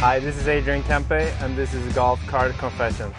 Hi, this is Adrian Kempe, and this is Golf Cart Confessions.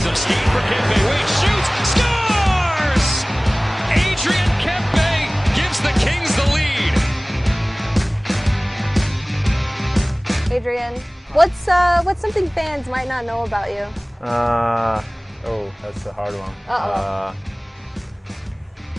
Some speed for Kempe. Wade shoots, scores! Adrian Kempe gives the Kings the lead. Adrian, what's uh, what's something fans might not know about you? Uh, oh, that's a hard one. Uh-oh. Uh,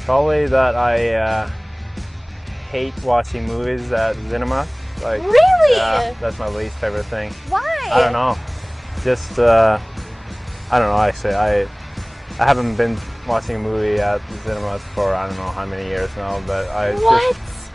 probably that I uh, hate watching movies at cinema. Like, Really? Yeah, that's my least favorite thing. Why? I don't know. Just, uh, I don't know. Actually, I I haven't been watching a movie at the cinemas for I don't know how many years now. But I What? just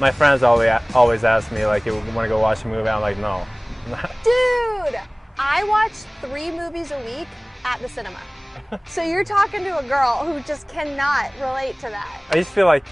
my friends always always ask me like, "You want to go watch a movie?" I'm like, "No." Dude, I watch three movies a week at the cinema. so you're talking to a girl who just cannot relate to that. I just feel like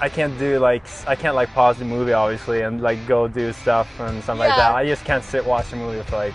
I can't do like I can't like pause the movie obviously and like go do stuff and stuff like that. I just can't sit watch a movie for like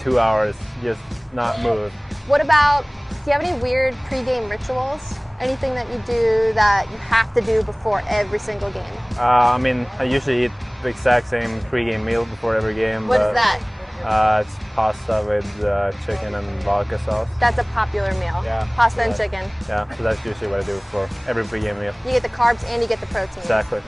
two hours, just not move. What about, do you have any weird pregame rituals? Anything that you do that you have to do before every single game? Uh, I mean, I usually eat the exact same pregame meal before every game. What is that? Uh, it's pasta with uh, chicken and vodka sauce. That's a popular meal. Yeah. Pasta and chicken. Yeah, so that's usually what I do for every pregame meal. You get the carbs and you get the protein. Exactly.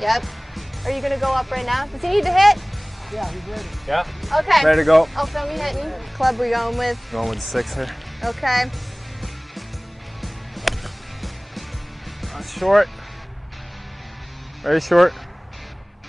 Yep. Are you gonna go up right now? Does he need to hit? Yeah, he's ready. Yeah. Okay. ready to go. I'll film you hitting. Club we going with? Going with six here. Okay. Short. Very short.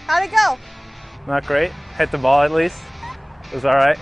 How'd it go? Not great. Hit the ball at least. It was all right.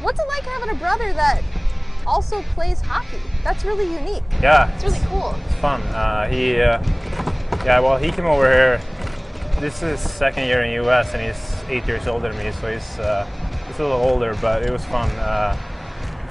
What's it like having a brother that also plays hockey? That's really unique. Yeah, It's really cool. It's fun. Uh, he, uh, yeah, well, he came over here. This is his second year in U.S. and he's eight years older than me, so he's uh, he's a little older. But it was fun. Uh,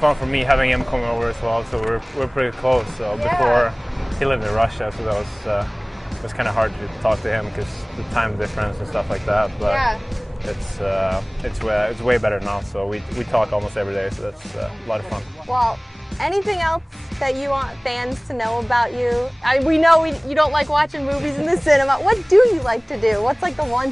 fun for me having him come over as well. So we're, we're pretty close. So Yeah. before he lived in Russia, so that was uh, it was kind of hard to talk to him because the time difference and stuff like that. But Yeah. It's uh, it's way, it's way better now. So we we talk almost every day. So that's uh, a lot of fun. Well, anything else that you want fans to know about you? I, we know we, you don't like watching movies in the cinema. What do you like to do? What's like the one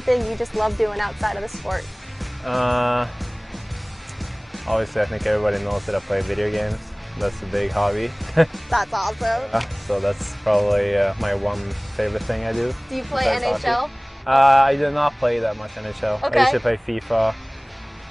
thing you just love doing outside of the sport? Uh, obviously, I think everybody knows that I play video games. That's a big hobby. That's awesome. so that's probably uh, my one favorite thing I do. Do you play NHL? hockey. Uh, I do not play that much NHL. Okay. I to play FIFA,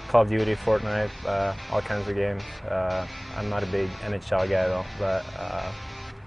Call of Duty, Fortnite, uh, all kinds of games. Uh, I'm not a big NHL guy though, but uh,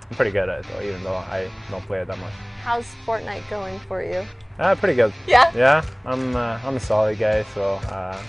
I'm pretty good at it though, even though I don't play it that much. How's Fortnite going for you? Uh, pretty good. Yeah. Yeah, I'm uh, I'm a solid guy, so uh,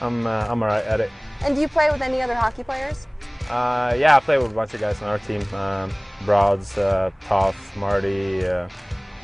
I'm uh, I'm alright at it. And do you play with any other hockey players? Uh, yeah, I play with a bunch of guys on our team. Um, Broads, uh, Toff, Marty, uh,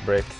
Bricks,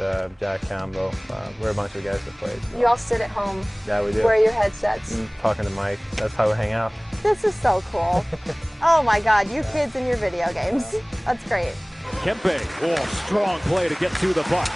uh, Jack Campbell. Uh, we're a bunch of guys that play. so- You all sit at home, yeah, we do. wear your headsets. Mm, Talking to Mike. That's how we hang out. This is so cool. oh my God, you kids and your video games. That's great. Kempe, oh, strong play to get to the puck.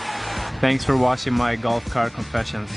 Thanks for watching my golf cart confessions.